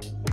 Bye.